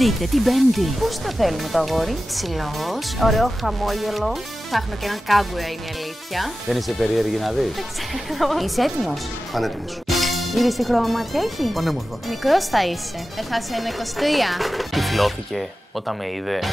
Δείτε την Πέμπτη. Πώς το θέλουμε το αγόρι; Ψηλός. Ωραίο χαμόγελο. Ψάχνω και έναν κάγκουρα είναι η αλήθεια. Δεν είσαι περίεργη να δεις; Είσαι έτοιμος; Πανέτοιμος. Είδες τι χρώμα μάτια έχει; Πανέμορφα. Μικρός θα είσαι. Δεν θα είσαι ένα 23. Τυφλώθηκε όταν με είδε. 25.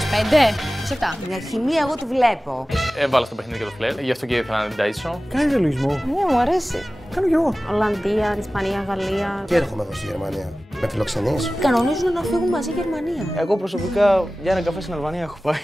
27. Μια χημεία εγώ τη βλέπω. Έβαλα στο παιχνίδι και το φλερ, γι' αυτό και ήθελα να την ταΐσω. Κάνει λογισμό. Ναι, μου αρέσει. Κάνω κι εγώ. Ολλανδία, Ισπανία, Γαλλία. Και έρχομαι εδώ στη Γερμανία. Με φιλοξενείς. Κανονίζουν να φύγουν μαζί Γερμανία. Εγώ προσωπικά για ένα καφέ στην Αλβανία έχω πάει.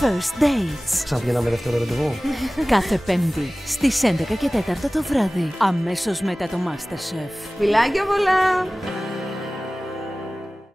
First Dates. Ξαναπηγαίναμε δεύτερο ραντεβού. Κάθε Πέμπτη στις 11 και 4 το βράδυ. Αμέσως μετά το Masterchef. Φιλάκια πολλά.